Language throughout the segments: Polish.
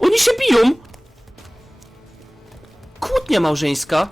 Oni się biją! Kłótnia małżeńska.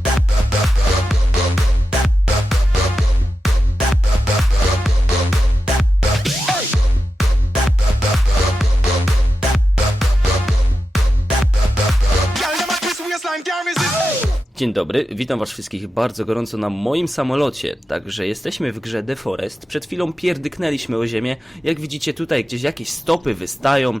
Dzień dobry, witam was wszystkich bardzo gorąco na moim samolocie. Także jesteśmy w grze The Forest. Przed chwilą pierdyknęliśmy o ziemię. Jak widzicie tutaj gdzieś jakieś stopy wystają.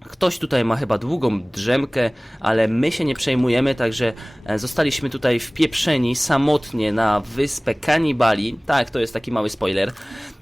Ktoś tutaj ma chyba długą drzemkę, ale my się nie przejmujemy, także e, zostaliśmy tutaj wpieprzeni samotnie na wyspę Kanibali. Tak, to jest taki mały spoiler.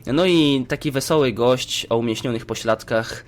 No i taki wesoły gość o umieśnionych pośladkach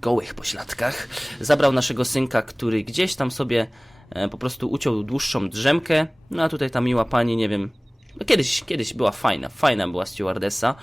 gołych pośladkach. Zabrał naszego synka, który gdzieś tam sobie po prostu uciął dłuższą drzemkę. No a tutaj ta miła pani, nie wiem. No kiedyś, kiedyś była fajna, fajna była stewardessa.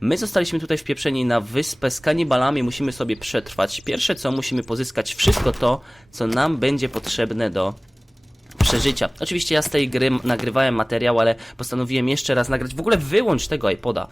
My zostaliśmy tutaj wpieprzeni na wyspę z kanibalami, musimy sobie przetrwać. Pierwsze co, musimy pozyskać wszystko to, co nam będzie potrzebne do przeżycia. Oczywiście ja z tej gry nagrywałem materiał, ale postanowiłem jeszcze raz nagrać, w ogóle wyłącz tego iPoda.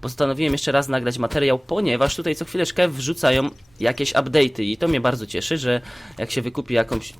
Postanowiłem jeszcze raz nagrać materiał, ponieważ tutaj co chwileczkę wrzucają jakieś update'y i to mnie bardzo cieszy, że jak się wykupi jakąś...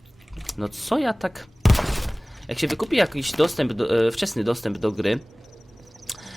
No co ja tak... Jak się wykupi jakiś dostęp, do, e, wczesny dostęp do gry,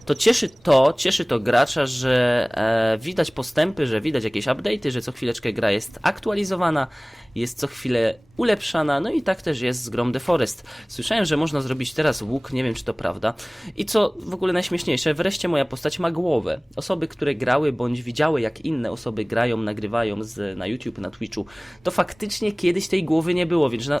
to cieszy to, cieszy to gracza, że e, widać postępy, że widać jakieś update'y, że co chwileczkę gra jest aktualizowana, jest co chwilę ulepszana, no i tak też jest z Grom The Forest. Słyszałem, że można zrobić teraz łuk, nie wiem czy to prawda. I co w ogóle najśmieszniejsze, wreszcie moja postać ma głowę. Osoby, które grały bądź widziały jak inne osoby grają, nagrywają z, na YouTube, na Twitchu, to faktycznie kiedyś tej głowy nie było, więc na,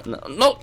na, no...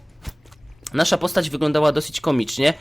Nasza postać wyglądała dosyć komicznie,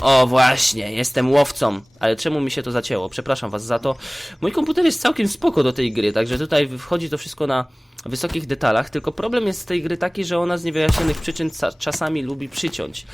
o właśnie, jestem łowcą. Ale czemu mi się to zacięło? Przepraszam was za to. Mój komputer jest całkiem spoko do tej gry, także tutaj wchodzi to wszystko na wysokich detalach, tylko problem jest z tej gry taki, że ona z niewyjaśnionych przyczyn czasami lubi przyciąć.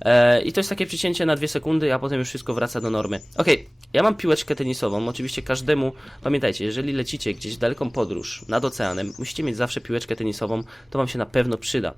E, I to jest takie przycięcie na dwie sekundy, a potem już wszystko wraca do normy. Okej, ja mam piłeczkę tenisową, oczywiście każdemu, pamiętajcie, jeżeli lecicie gdzieś w daleką podróż nad oceanem, musicie mieć zawsze piłeczkę tenisową, to wam się na pewno przyda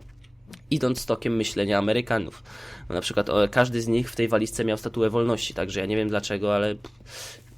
idąc tokiem myślenia Amerykanów. No, na przykład każdy z nich w tej walizce miał statuę wolności, także ja nie wiem dlaczego, ale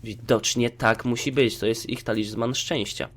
widocznie tak musi być. To jest ich talizman szczęścia.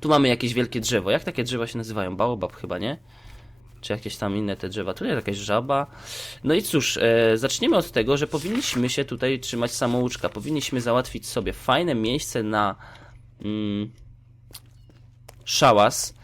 Tu mamy jakieś wielkie drzewo. Jak takie drzewa się nazywają? Baobab chyba, nie? Czy jakieś tam inne te drzewa? Tu jest jakaś żaba. No i cóż, e, zaczniemy od tego, że powinniśmy się tutaj trzymać samouczka. Powinniśmy załatwić sobie fajne miejsce na mm, szałas.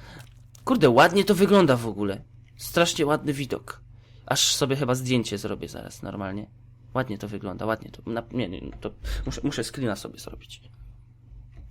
Kurde, ładnie to wygląda w ogóle. Strasznie ładny widok. Aż sobie chyba zdjęcie zrobię zaraz normalnie. Ładnie to wygląda, ładnie to. Na, nie, nie, to muszę, muszę screena sobie zrobić.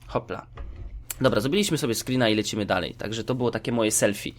Hopla. Dobra, zrobiliśmy sobie screena i lecimy dalej. Także to było takie moje selfie.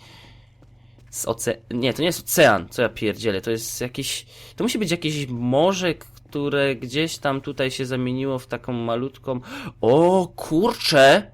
Z oce... Nie, to nie jest ocean, co ja pierdzielę. To jest jakieś... To musi być jakieś morze, które gdzieś tam tutaj się zamieniło w taką malutką... O, kurcze!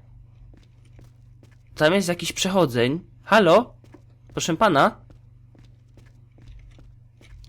Tam jest jakiś przechodzeń. Halo? Proszę pana?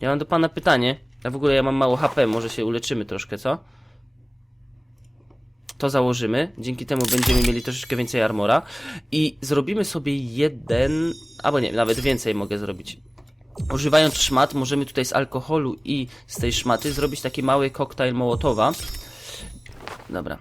Ja mam do pana pytanie. A w ogóle ja mam mało HP, może się uleczymy troszkę, co? To założymy. Dzięki temu będziemy mieli troszeczkę więcej armora. I zrobimy sobie jeden... Albo nie, nawet więcej mogę zrobić. Używając szmat, możemy tutaj z alkoholu i z tej szmaty zrobić taki mały koktajl Mołotowa. Dobra.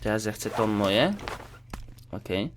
Teraz ja chcę to moje. Okej.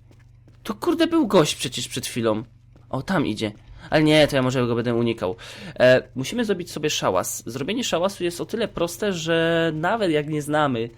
To kurde był gość przecież przed chwilą. O, tam idzie. Ale nie, to ja może go będę unikał. E, musimy zrobić sobie szałas. Zrobienie szałasu jest o tyle proste, że nawet jak nie znamy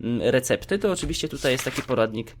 mm, recepty, to oczywiście tutaj jest taki poradnik.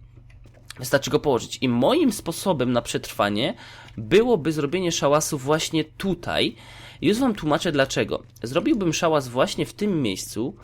Wystarczy go położyć. I moim sposobem na przetrwanie byłoby zrobienie szałasu właśnie tutaj. Już wam tłumaczę dlaczego. Zrobiłbym szałas właśnie w tym miejscu,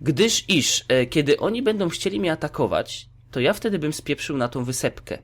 gdyż iż, e, kiedy oni będą chcieli mnie atakować, to ja wtedy bym spieprzył na tą wysepkę.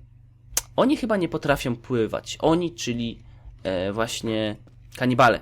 Oni chyba nie potrafią pływać. Oni, czyli e, właśnie kanibale.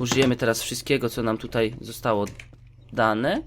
Użyjemy teraz wszystkiego, co nam tutaj zostało dane.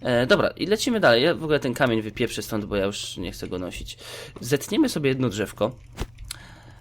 E, dobra, i lecimy dalej. Ja w ogóle ten kamień wypieprzę stąd, bo ja już nie chcę go nosić. Zetniemy sobie jedno drzewko.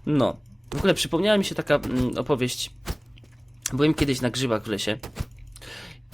No. W ogóle przypomniała mi się taka mm, opowieść. Byłem kiedyś na grzybach w lesie.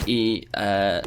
I e,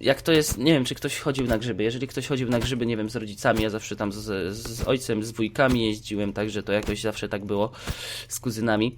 jak to jest, nie wiem, czy ktoś chodził na grzyby. Jeżeli ktoś chodził na grzyby, nie wiem, z rodzicami, ja zawsze tam z, z ojcem, z wujkami jeździłem, także to jakoś zawsze tak było z kuzynami.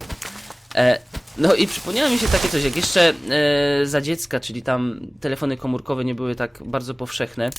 E, no i przypomniało mi się takie coś, jak jeszcze e, za dziecka, czyli tam telefony komórkowe nie były tak bardzo powszechne,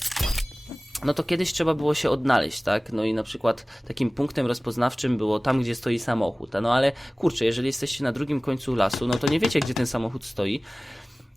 no to kiedyś trzeba było się odnaleźć, tak? No i na przykład takim punktem rozpoznawczym było tam, gdzie stoi samochód. No ale kurczę, jeżeli jesteście na drugim końcu lasu, no to nie wiecie, gdzie ten samochód stoi.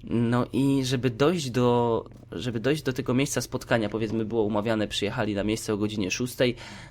No i żeby dojść do, żeby dojść do tego miejsca spotkania, powiedzmy było umawiane, przyjechali na miejsce o godzinie 6,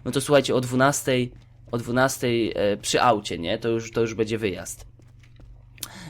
no to słuchajcie, o 12, o 12 e, przy aucie, nie? To już, to już będzie wyjazd.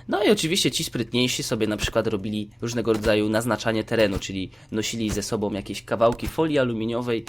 No i oczywiście ci sprytniejsi sobie na przykład robili różnego rodzaju naznaczanie terenu, czyli nosili ze sobą jakieś kawałki folii aluminiowej.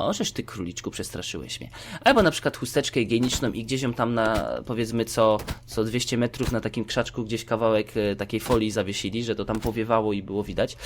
O, żeż ty króliczku przestraszyłeś mnie. Albo na przykład chusteczkę higieniczną i gdzieś ją tam na, powiedzmy co, co 200 metrów na takim krzaczku gdzieś kawałek e, takiej folii zawiesili, że to tam powiewało i było widać.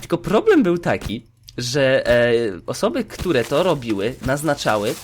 Tylko problem był taki, że e, osoby, które to robiły, naznaczały,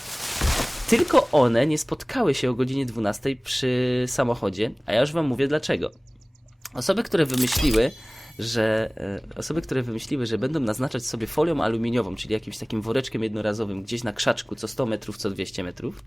tylko one nie spotkały się o godzinie 12 przy samochodzie, a ja już wam mówię dlaczego. Osoby, które wymyśliły, że e, osoby, które wymyśliły, że będą naznaczać sobie folią aluminiową, czyli jakimś takim woreczkiem jednorazowym gdzieś na krzaczku co 100 metrów, co 200 metrów,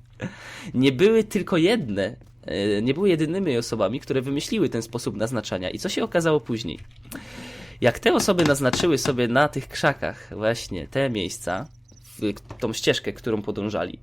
nie były tylko jedne, e, nie były jedynymi osobami, które wymyśliły ten sposób naznaczania. I co się okazało później? Jak te osoby naznaczyły sobie na tych krzakach właśnie te miejsca, tą ścieżkę, którą podążali,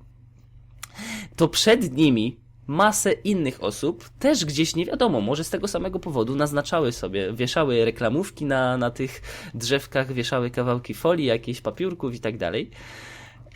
to przed nimi masę innych osób też gdzieś nie wiadomo, może z tego samego powodu naznaczały sobie, wieszały reklamówki na, na tych drzewkach, wieszały kawałki folii, jakieś papiurków i tak dalej.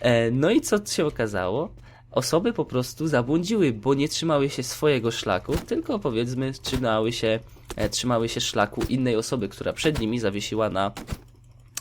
E, No i co się okazało? Osoby po prostu zabłądziły, bo nie trzymały się swojego szlaku, tylko powiedzmy trzymały się, e, trzymały się szlaku innej osoby, która przed nimi zawiesiła na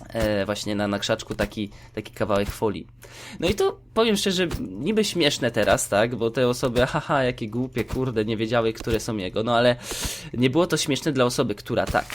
e, właśnie na, na krzaczku taki, taki kawałek folii. No i to powiem szczerze, niby śmieszne teraz, tak, bo te osoby, haha, jakie głupie, kurde, nie wiedziały, które są jego, no ale nie było to śmieszne dla osoby, która tak,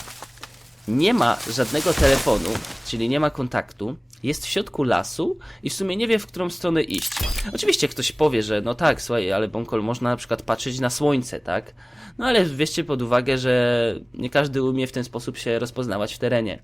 nie ma żadnego telefonu, czyli nie ma kontaktu, jest w środku lasu i w sumie nie wie, w którą stronę iść. Oczywiście ktoś powie, że no tak, słuchaj, ale Bonkol, można na przykład patrzeć na słońce, tak? No ale weźcie pod uwagę, że nie każdy umie w ten sposób się rozpoznawać w terenie.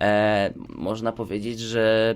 E, można powiedzieć, że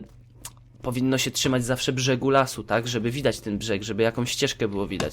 powinno się trzymać zawsze brzegu lasu, tak? Żeby widać ten brzeg, żeby jakąś ścieżkę było widać.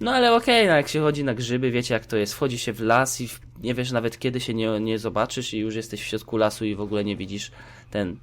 No ale okej, no jak się chodzi na grzyby, wiecie jak to jest. Wchodzi się w las i w, nie wiesz nawet kiedy się nie, nie zobaczysz i już jesteś w środku lasu i w ogóle nie widzisz ten.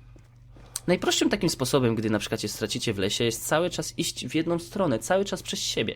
Najprostszym takim sposobem, gdy na przykład się stracicie w lesie, jest cały czas iść w jedną stronę, cały czas przez siebie.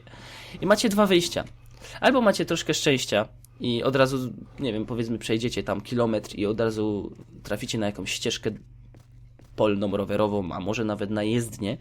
I macie dwa wyjścia. Albo macie troszkę szczęścia i od razu, nie wiem, powiedzmy przejdziecie tam kilometr i od razu traficie na jakąś ścieżkę polną, rowerową, a może nawet na jezdnię.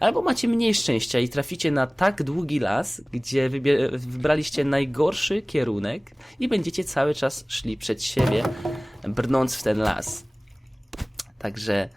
Albo macie mniej szczęścia i traficie na tak długi las, gdzie wybraliście najgorszy kierunek i będziecie cały czas szli przed siebie, brnąc w ten las. Także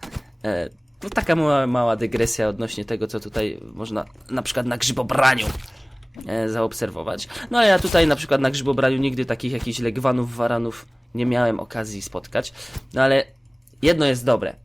e, to taka mała, mała dygresja odnośnie tego, co tutaj można na przykład na grzybobraniu zaobserwować. No a ja tutaj na przykład na grzybobraniu nigdy takich jakichś legwanów, waranów nie miałem okazji spotkać. No ale jedno jest dobre.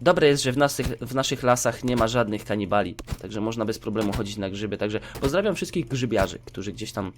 Dobre jest, że w naszych, w naszych lasach nie ma żadnych kanibali, także można bez problemu chodzić na grzyby. Także pozdrawiam wszystkich grzybiarzy, którzy gdzieś tam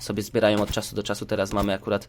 sobie zbierają od czasu do czasu. Teraz mamy akurat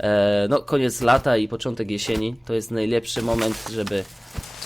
e, no, koniec lata i początek jesieni. To jest najlepszy moment, żeby,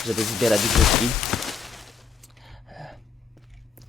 żeby zbierać grzybki.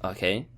Okej.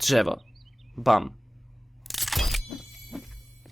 Drzewo. Bam.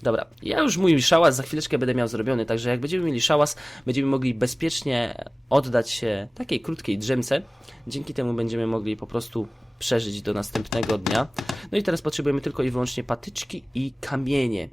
Dobra, ja już mój szałas za chwileczkę będę miał zrobiony, także jak będziemy mieli szałas, będziemy mogli bezpiecznie oddać się takiej krótkiej drzemce. Dzięki temu będziemy mogli po prostu przeżyć do następnego dnia. No i teraz potrzebujemy tylko i wyłącznie patyczki i kamienie.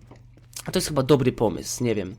A to jest chyba dobry pomysł, nie wiem.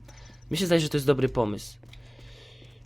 Mi się zdaje, że to jest dobry pomysł.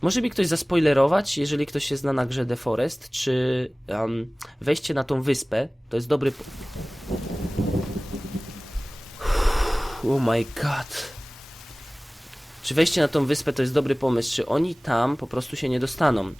Może mi ktoś zaspoilerować, jeżeli ktoś się zna na grze The Forest, czy um, wejście na tą wyspę, to jest dobry. Oh my god. Czy wejście na tą wyspę to jest dobry pomysł? Czy oni tam po prostu się nie dostaną?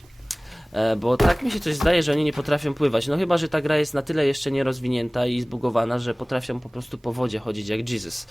E, bo tak mi się coś zdaje, że oni nie potrafią pływać. No chyba, że ta gra jest na tyle jeszcze nierozwinięta i zbugowana, że potrafią po prostu po wodzie chodzić jak Jesus.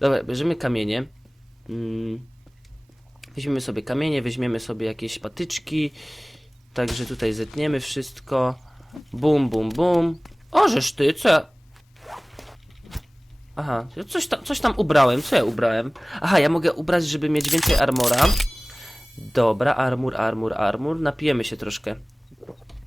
Dobra, bierzemy kamienie. Mm. Weźmiemy sobie kamienie, weźmiemy sobie jakieś patyczki. Także tutaj zetniemy wszystko. Bum, bum, bum. O, żeż ty, co ja... Aha, coś tam, coś tam ubrałem. Co ja ubrałem? Aha, ja mogę ubrać, żeby mieć więcej armora. Dobra, armor, armor, armor. Napijemy się troszkę.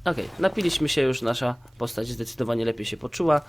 Okej, napiliśmy się już, nasza postać zdecydowanie lepiej się poczuła.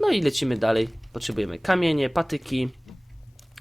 No i lecimy dalej. Potrzebujemy kamienie, patyki.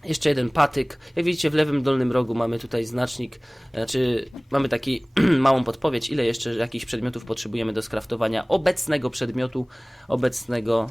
Jeszcze jeden patyk. Jak widzicie w lewym dolnym rogu mamy tutaj znacznik, znaczy mamy taki małą podpowiedź, ile jeszcze jakichś przedmiotów potrzebujemy do skraftowania obecnego przedmiotu, obecnego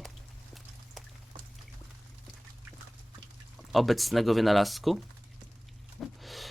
obecnego wynalazku.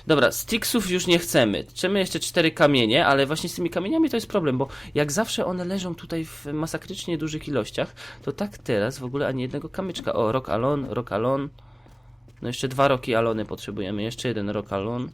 Dobra, sticksów już nie chcemy. Chcemy jeszcze cztery kamienie, ale właśnie z tymi kamieniami to jest problem, bo jak zawsze one leżą tutaj w masakrycznie dużych ilościach, to tak teraz w ogóle ani jednego kamyczka. O, rock alon, rock alon. No jeszcze dwa roki alony potrzebujemy. Jeszcze jeden rock alon.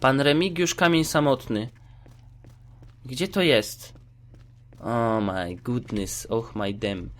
Pan Remigiusz Kamień Samotny. Gdzie to jest? Oh my goodness, oh my damn.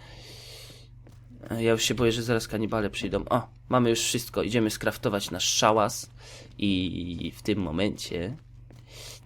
Ja już się boję, że zaraz kanibale przyjdą. O, mamy już wszystko. Idziemy skraftować nasz szałas. I w tym momencie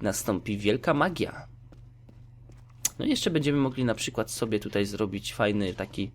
nastąpi wielka magia. No i jeszcze będziemy mogli na przykład sobie tutaj zrobić fajny taki...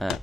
E...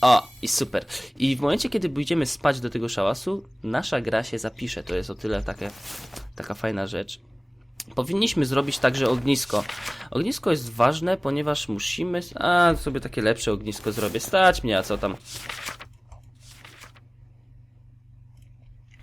O, i super. I w momencie, kiedy pójdziemy spać do tego szałasu, nasza gra się zapisze. To jest o tyle takie, taka fajna rzecz. Powinniśmy zrobić także ognisko. Ognisko jest ważne, ponieważ musimy... A, sobie takie lepsze ognisko zrobię. Stać mnie, a co tam?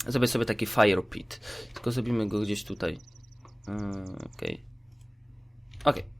Zrobię sobie taki fire pit. Tylko zrobimy go gdzieś tutaj. Mm, Okej. Okej.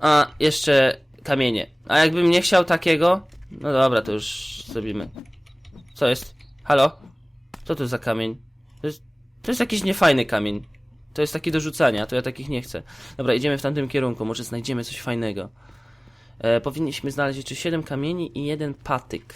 A, jeszcze kamienie. A jakbym nie chciał takiego? No dobra, to już zrobimy. Co jest? Halo? Co to za kamień? To jest, to jest jakiś niefajny kamień. To jest taki do rzucania, to ja takich nie chcę. Dobra, idziemy w tamtym kierunku, może znajdziemy coś fajnego. E, powinniśmy znaleźć jeszcze 7 kamieni i jeden patyk.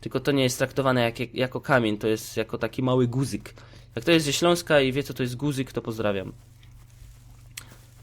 Tylko to nie jest traktowane jak, jako kamień, to jest jako taki mały guzyk. Jak to jest ze Śląska i wie co to jest guzyk, to pozdrawiam.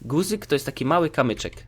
Guzyk to jest taki mały kamyczek.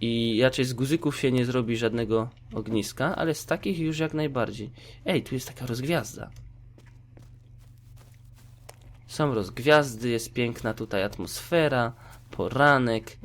I raczej z guzyków się nie zrobi żadnego ogniska, ale z takich już jak najbardziej. Ej, tu jest taka rozgwiazda. Są rozgwiazdy, jest piękna tutaj atmosfera, poranek,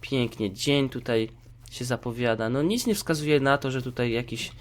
pięknie dzień tutaj się zapowiada. No nic nie wskazuje na to, że tutaj jakiś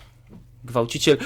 gwałciciel...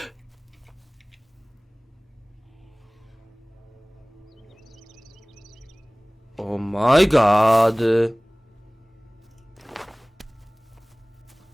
Oh my god!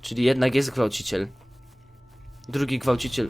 Czyli jednak jest gwałciciel. Drugi gwałciciel.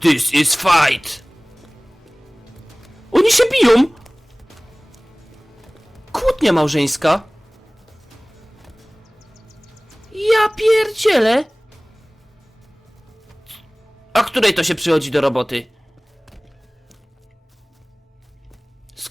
This is fight! Oni się biją! Kłótnia małżeńska. Ja pierdzielę! A której to się przychodzi do roboty?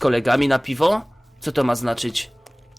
Kolegami na piwo? Co to ma znaczyć?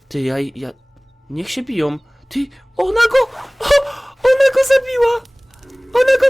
Ty, ja... ja... Niech się biją. Ty, ona go... O, ona go zabiła! Ona go...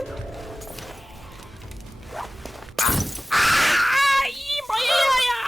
Jaja!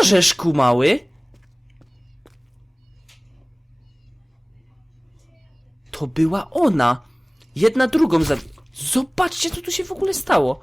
Orzeszku mały. To była ona. Jedna drugą za... Zobaczcie, co tu się w ogóle stało.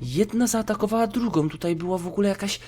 Jedna zaatakowała drugą. Tutaj była w ogóle jakaś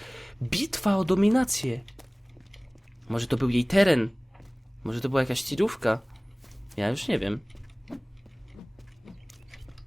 bitwa o dominację. Może to był jej teren. Może to była jakaś tirówka. Ja już nie wiem.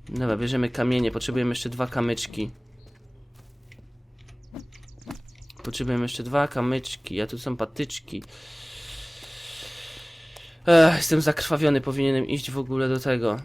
Dobra, bierzemy kamienie. Potrzebujemy jeszcze dwa kamyczki. Potrzebujemy jeszcze dwa kamyczki. A tu są patyczki. Ech, jestem zakrwawiony. Powinienem iść w ogóle do tego.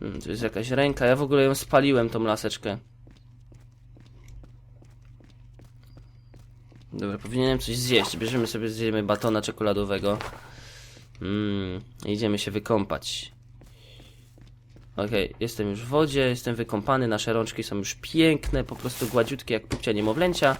Hmm, tu jest jakaś ręka. Ja w ogóle ją spaliłem, tą laseczkę. Dobra, powinienem coś zjeść. Bierzemy sobie, zjemy batona czekoladowego. Mmm, idziemy się wykąpać. Okej, jestem już w wodzie, jestem wykąpany, nasze rączki są już piękne, po prostu gładziutkie jak pupcia niemowlęcia.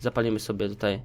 Zapalimy sobie tutaj.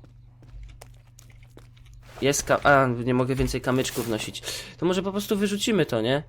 Jest ka... A, nie mogę więcej kamyczków nosić. To może po prostu wyrzucimy to, nie?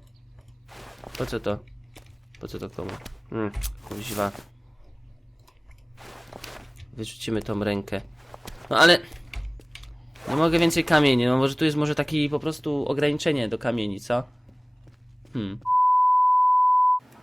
Po co to? Po co to komu? Hmm, kuźwa. Wyrzucimy tą rękę. No ale... Nie mogę więcej kamieni, no może tu jest może taki po prostu ograniczenie do kamieni, co? Hmm.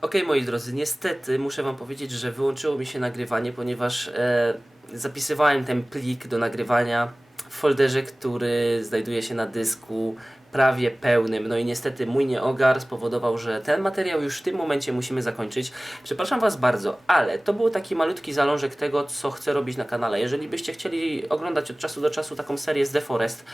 Okej, moi drodzy, niestety muszę wam powiedzieć, że wyłączyło mi się nagrywanie, ponieważ e, zapisywałem ten plik do nagrywania w folderze, który znajduje się na dysku prawie pełnym. No i niestety mój nieogar spowodował, że ten materiał już w tym momencie musimy zakończyć. Przepraszam Was bardzo, ale to był taki malutki zalążek tego, co chcę robić na kanale. Jeżeli byście chcieli oglądać od czasu do czasu taką serię z The Forest,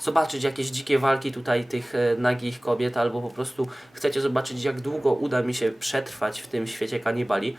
zobaczyć jakieś dzikie walki tutaj tych e, nagich kobiet, albo po prostu chcecie zobaczyć, jak długo uda mi się przetrwać w tym świecie kanibali,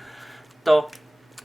to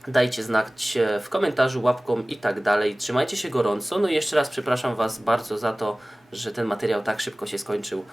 dajcie znać w komentarzu, łapką i tak dalej. Trzymajcie się gorąco. No i jeszcze raz przepraszam Was bardzo za to, że ten materiał tak szybko się skończył.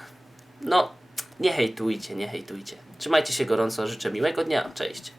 No, nie hejtujcie, nie hejtujcie. Trzymajcie się gorąco, życzę miłego dnia. Cześć.